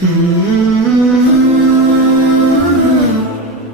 Mm-hmm.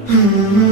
mm-hmm.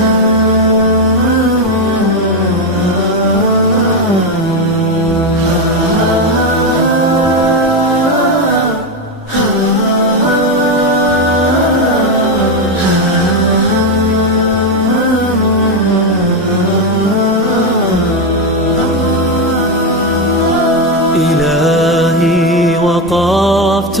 إلهي وقفت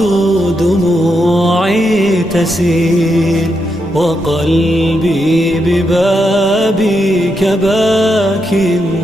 دموعي تسيل وقلبي ببابك باك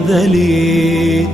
ذليل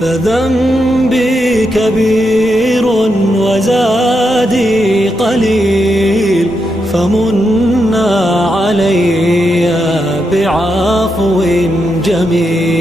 فذنبي كبير وزادي قليل فمنا علي بعفو جميل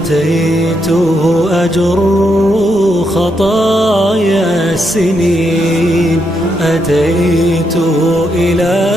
أتيت أجر خطايا السنين. أتيت إلى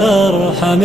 أرحم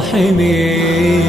الراحمين.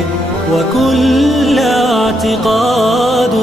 وكل اعتقاد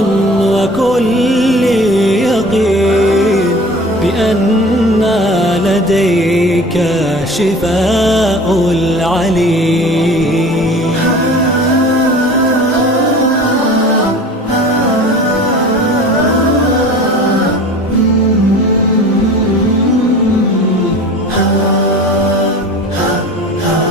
وكل يقين بأن لديك شفاء العليم.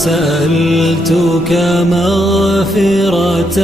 سألتك مغفرة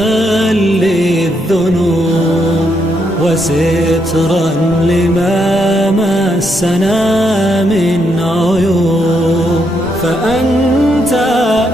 للذنوب وسترا لما مسنا من عيوب فأنت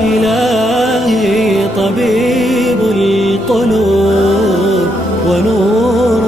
إلهي طبيب القلوب ونور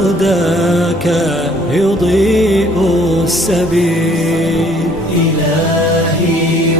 هداك يضيء السبيل إلهي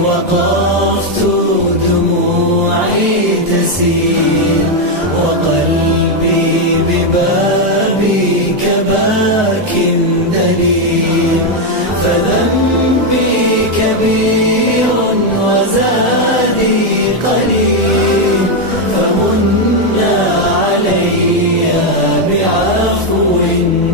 وقلبي ببابك باك دليل فذنبي كبير وزادي قليل